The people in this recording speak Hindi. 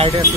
गाइडेंस